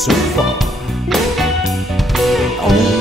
so far. Oh.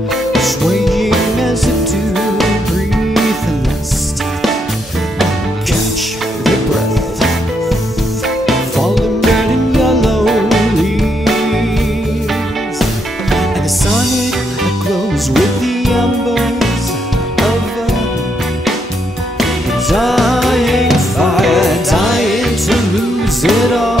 dying fire, dying to lose it all.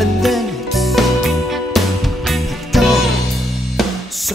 And then it's gone. So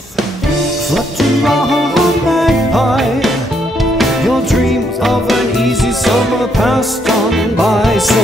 fluttering on magpie, your dream of an easy summer passed on by. So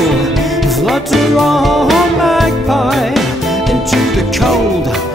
flutter on magpie into the cold.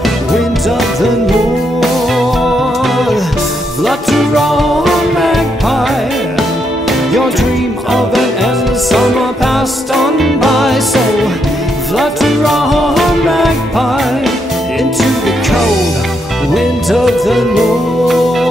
wind of the north.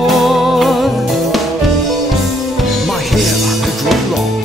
My hair I long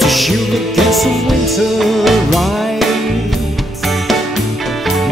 to shield against the winter rise.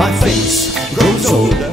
My face grows older,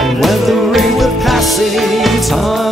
I'm weathering the passing time.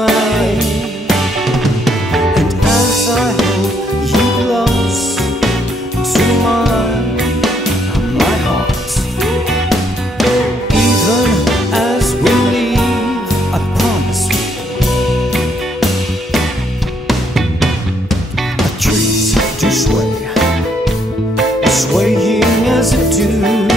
swaying as it do.